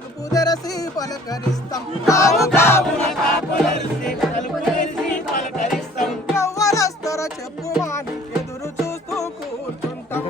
తలుపు తెరసి పలకరిస్తాం. కావు కావున ఎవరొస్తారో చెప్పు మాని ఎదురు చూస్తూ కూర్చుంటాం.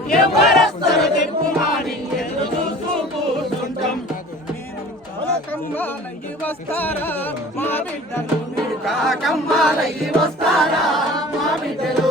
మీరు కాకమ్మాలయ్యి వస్తారా? మా బిడ్డలు మీరు కాకమ్మాలయ్యి వస్తారా? మా బిడ్డలు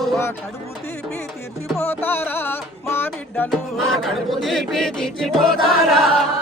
బిడ్డలు. మా కడుపు తీపి తీర్చిపోతారా?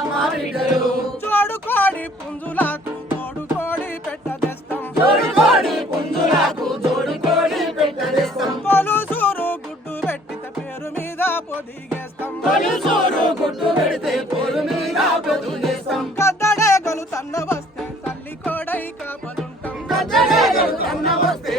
మా బిడ్డలు. చోడు కోడి పుంజులకు తోడు కోడి పెట్ట తెస్తాం. చోడు కోడి పుంజులకు తోడు కోడి పెట్ట తెస్తాం. పొలుసూరు గుడ్డు పెట్టిత పేరు మీద పొదిగేస్తాం పొలుసూరు గుడ్డు పెడితే పేరు మీద పొదిగేస్తాం గద్దడేగలు తన్న వస్తే తల్లి కోడై కాపలుంటాం గద్దడేగలు తన్న వస్తే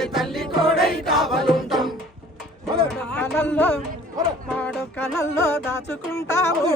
కలల్లో దాచుకుంటాము.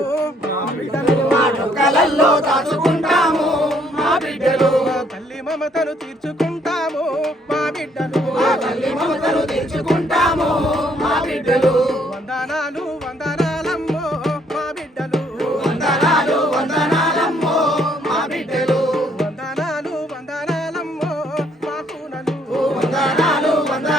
మా బిడ్డలు కలల్లో దాచుకుంటాము. మా బిడ్డలు తల్లి మమతను తీర్చుకుంటాము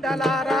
బిడ్డలారా.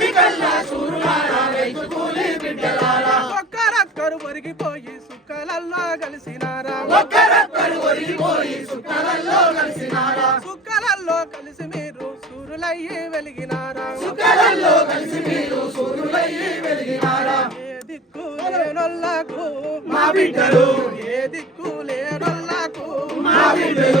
రైతు కూలి బిడ్డలారా. ఒక్కరక్కరు ఒరిగిపోయి సుక్కలల్లో కలిసినారా. ఒక్కరక్కరు ఒరిగిపోయి సుక్కలల్లో కలిసినారా. సుక్కలల్లో కలిసి మీరు సూరులయ్యి వెలిగినారా. సుక్కలల్లో కలిసి మీరు సూరులయ్యి వెలిగినారా. ఏ దిక్కు లేనొల్లకు మా బిడ్డలు. ఏ దిక్కు లేనొల్లకు మా బిడ్డలు.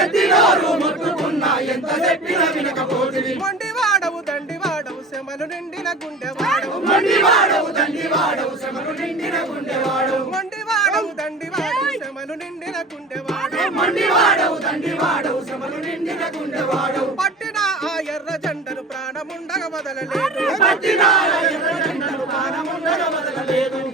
ఎత్తినారు మొత్తుకున్న ఎంత చెప్పిన వినకపోతివి. మొండి వాడవు దండి వాడవు శమలు నిండిన గుండె వాడవు మొండి వాడవు దండి వాడవు శమలు నిండిన గుండె వాడవు మొండి వాడవు దండి వాడవు శమలు నిండిన గుండె వాడవు మొండి వాడవు దండి వాడవు శమలు నిండిన గుండె వాడవు పట్టిన ఆ ఎర్ర జెండను ప్రాణముండగ వదలలేదు. పట్టిన ఆ ఎర్ర జెండను ప్రాణముండగ వదలలేదు.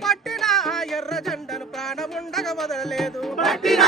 పట్టిన ఆ ఎర్ర జెండను ప్రాణముండగ వదలలేదు. పట్టిన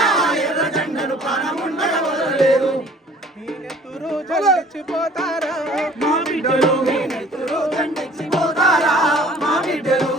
దండెచ్చిపోతారా మా బిడ్డలు మీ నెత్తులు మురిసిపోతారా? మా బిడ్డలు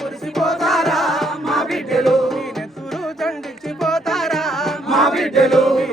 మురిసిపోతారా? మా బిడ్డలు మీ నెత్తులు దండెచ్చిపోతారా? మా బిడ్డలు మీ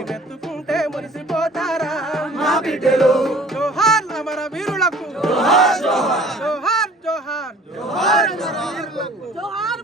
మురిసిపోతారా? మా బిడ్డలు జోహార్ అమర వీరులకు